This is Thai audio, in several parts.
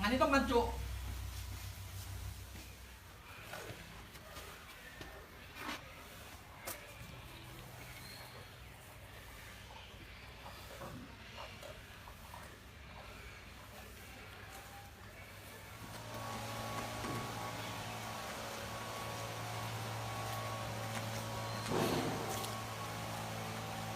งานนี้ต้องบรรจุ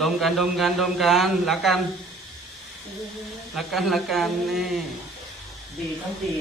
ดมกันดมกันดมกันรักกันรักกันรักกันนี่ดีต้องดี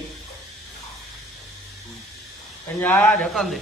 ปัญญาเดี๋ยวก่อนดิ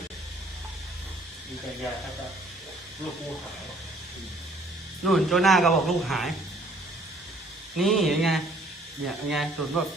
ดีกัญญาถ้าจะลูกกูหายนู่นโจหน้าก็บอกลูกหาย นี่ยังไงเนี่ยยังไงศูนย์บอก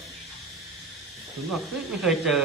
ศูนย์บอกเฮ้ยไม่เคยเจอ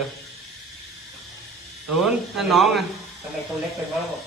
ศูนย์นั่นน้องนะทำไมตัวเล็กเป็นว่าบอก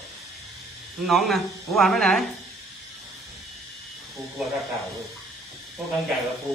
นั่นน้องนะเมื่อวานไปไหน กูกลัวกระเก่าเลยพวกกังใหญ่กว่ากู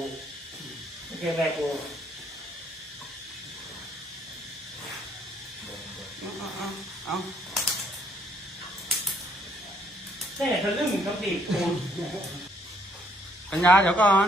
ไม่ใช่แม่กูเอาเอาเอาแม่ทะลึ่งกับดีกูปัญญาเดี๋ยวก่อน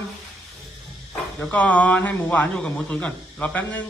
เดี๋ยวก่อนให้หมูหวานอยู่กับหมูตุ๋นก่อน รอแป๊บนึง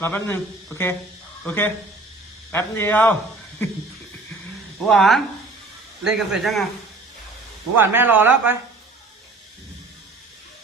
รอแป๊บนึง โอเค โอเค แป๊บเดียว หมูหวาน เล่นกันเสร็จยังไง หมูหวานแม่รอแล้วไป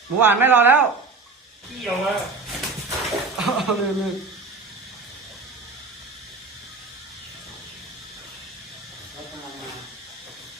หมูหวานแม่รอแล้วเกี่ยวมาเอาเลยเลย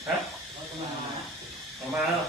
ฮะออกมาแล้ว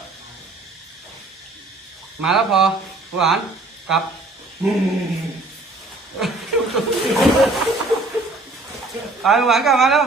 มาแล้วพอหมูหวานกลับ ไปหมูหวานกลับมาแล้ว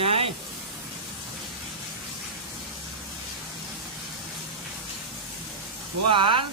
ไงหมูหวาน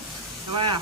ทำไมอะ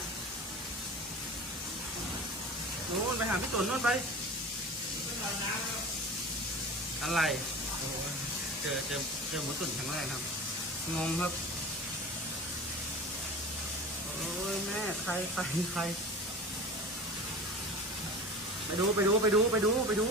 นู้นไปหาพี่ตุ่นนู้นไป อะไรโอ้ยเจอเจอเจอหมูตุ๋นครั้งแรกครับ งงครับ โอ้ยแม่ใครใครใคร ไปดูไปดูไปดูไปดูไปดู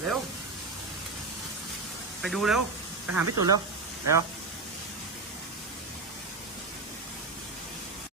เร็ว ไปดูเร็ว ไปหาพี่ตุ่นเร็ว เร็ว